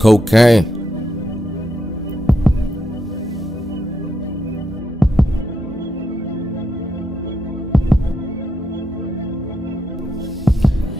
Cocaine.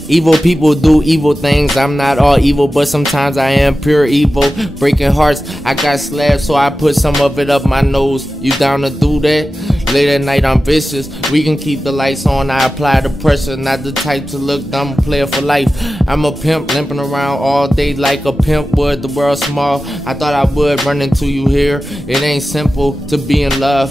Evil people do evil things. I'm not all evil, but sometimes I am pure evil. Breaking hearts, I got slabs, so I put some of it up my nose. You down to do that? Late at night, I'm vicious. We can keep the lights on. I apply the pressure, not the type to look dumb. Player for life. I'm a pimp, limping around all day like a pimp would. The world small. I thought I would run into you here. It ain't simple to be in love.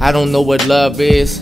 I don't know what love is.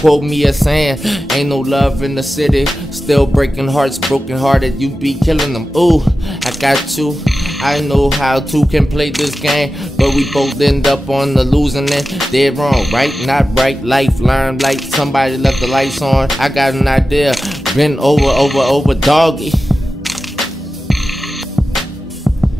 Quote me as saying, ain't no love in the city. Still breaking hearts, broken hearted, you be killing them. Ooh, I got you. I know how to can play this game, but we both end up on the losing end. Dead wrong, right? Not right. Life learned like somebody left the lights on. I got an idea. Been over, over, over, doggy.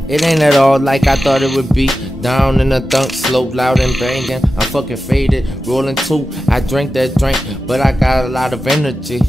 It ain't at all like I thought it would be. Down in the thunk, slow, loud and banging. I'm fucking faded, rolling two. I drink that drink, but I got a lot of energy.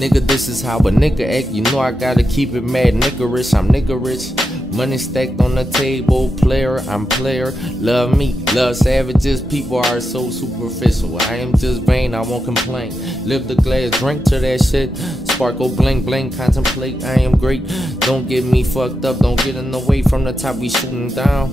Nigga, this is how a nigga act. You know I gotta keep it mad. Nigga rich, I'm nigga rich. Money stacked on the table, player, I'm player. Love me, love savages. People are so superficial. I am just vain, I won't complain. Live the glass, drink to that shit. Sparkle, bling, bling, contemplate. I am great. Don't get me fucked up, don't get in the way from the top. We shooting down.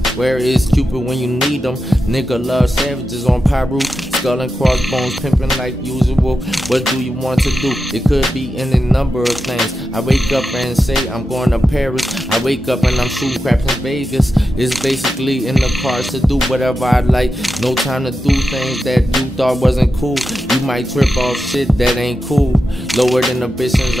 Where is Cupid when you need them? Nigga love savages on Pyro, skull and crossbones, pimping like usual. What do you want to do? It could be any number of things. I wake up and say I'm going to Paris. I wake up and I'm shooting craps in Vegas. It's basically in the cars to do whatever I like. No time to do things that you thought wasn't cool. You might trip off shit that ain't cool. Lower Lowered inhibitions,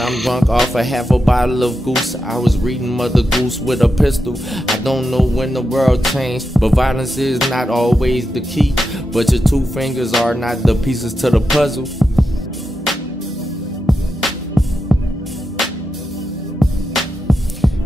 I'm drunk off a half a bottle of goose. I was reading Mother Goose with a pistol. I don't know when the world changed, but violence is not always the key. But your two fingers are not the pieces to the puzzle.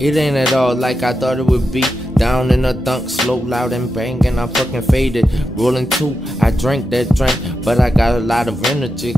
It ain't at all like I thought it would be. Down in the thunk, slow, loud and banging. I'm fucking faded. Rolling two, I drank that drink, but I got a lot of energy.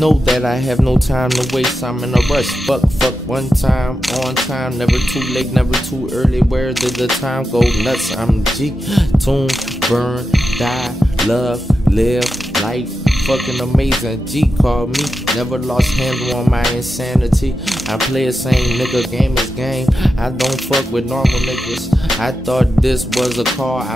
Know that I have no time to waste. I'm in a rush. Fuck, fuck one time, on time. Never too late, never too early. Where did the time go? Nuts. I'm G. Tune, burn, die, love, live, life. Fucking amazing. G called me. Never lost handle on my insanity. I play the same nigga game as game. I don't fuck with normal niggas. I thought this was a call I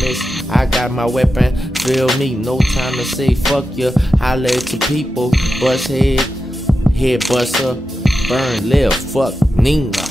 missed. I got my weapon. Feel me. No time to say fuck you. Holla to people. Bust head. Head buster. Burn, live. Fuck. Nina.